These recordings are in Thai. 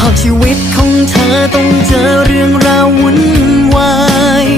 หากชีวิตของเธอต้องเจอเรื่องราววุ่นวาย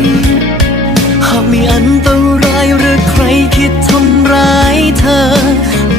หากมีอันตรายหรือใครคิดทำร้ายเธอ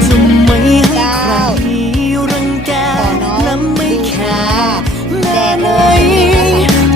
จะไม่ให้ใครรังแกและไม่แคร์แน่ไหน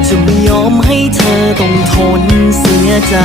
จะไม่ยอมให้เธอต้องทนเสียใจ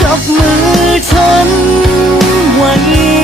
จับมือฉันไว้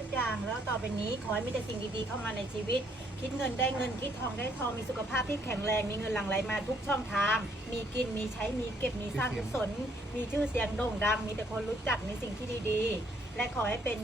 ทุกอย่างแล้วต่อไปนี้ขอให้มีแต่สิ่งดีๆเข้ามาในชีวิต คิดเงินได้เงินคิดทองได้ทองมีสุขภาพที่แข็งแรงมีเงินหลั่งไหลมาทุกช่องทาง มีกินมีใช้มีเก็บมีสร้างกุศลมีชื่อเสียงโด่งดัง มีแต่คนรู้จักในสิ่งที่ดีๆ และขอให้เป็น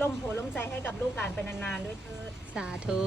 ล่มโพล่มใจให้กับลูกหลานไปนานๆด้วยเถิดสาธุ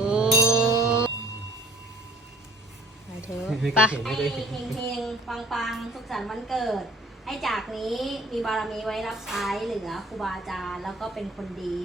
สาธุไม่ไปเคยเห็นไม่ให้เคยเห็นเฮงๆปังๆทุกสันต์วันเกิด ให้จากนี้มีบารมีไว้รับใช้เหลือครูบาอาจารย์แล้วก็เป็นคนดี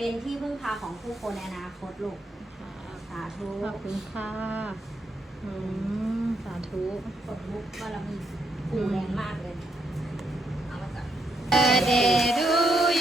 เป็นที่พึ่งพาของผู้คนในอนาคตลูกสาธุขอบคุณค่ะอืมสาธุขนลุกบารมีปู่แรงมากเลยเอามาจาก birthday to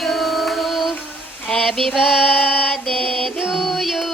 you Happy birthday to you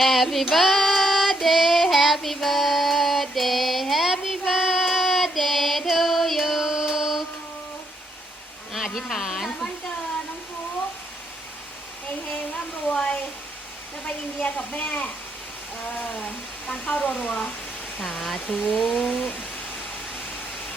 Happy birthday Happy birthday Happy birthday to you อธิษฐานวันเกิดน้องฟุ๊ก เฮงๆร่ำรวย จะไปอินเดียกับแม่ เออการเข้ารัวสาธุ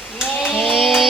ๆ เย้ เย้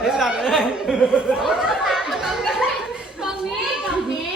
ไอ้สัตว์เลยกล่องนี้กล่องนี้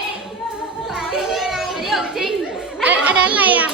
อันนี้ของจริงอันอันนั้นอะไรอะ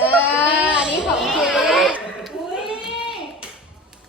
เอออันนี้ของจริง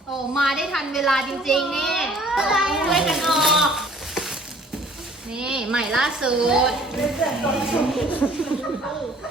โอ้มาได้ทันเวลาจริงๆนี่ช่วยกันออก นี่ใหม่ล่าสุด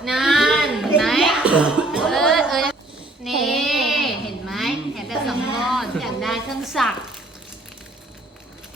นั่นเห็นไหมเออเออนี่ เห็นไหมแถมแบบสองก้อนอยากได้เครื่องสัก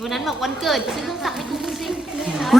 วันนั้นบอกวันเกิดซื้อเครื่องสักให้กูสิ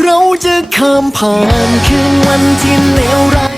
เราจะข้ามผ่านคืนวันที่เลวร้าย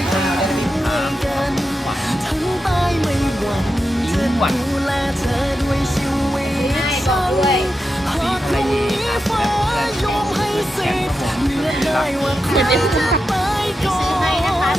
ว่าใครจะตายก่อน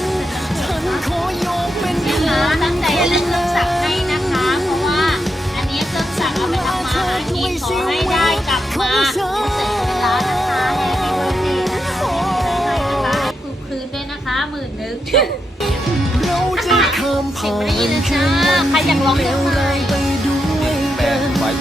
ฉันขอยอมเป็นนะคะตั้งใจจะเล่นเครื่องสักดิ์ให้นะคะ เพราะว่าอันนี้เครื่องสักดิ์เอาไปทำมาหากินขอให้ได้กลับมาเสร็จเวลานะคะแฮปปี้เบิร์ดเดย์นะคะให้นะคะให้คืนคืนด้วยนะคะหมื่นหนึ่งเราจะข้ามผ่านคืนวันที่เลวร้ายไปด้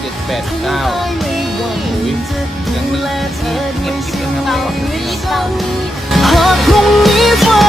เจ็ดแปดเก้าโอ้ยยังจะดูแลเธอด้วยชีวิตสั้หากพรุ่งนี้ฟ้า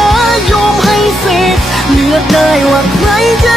ยอมให้สิทธิ์เลือกได้ว่าใครจะ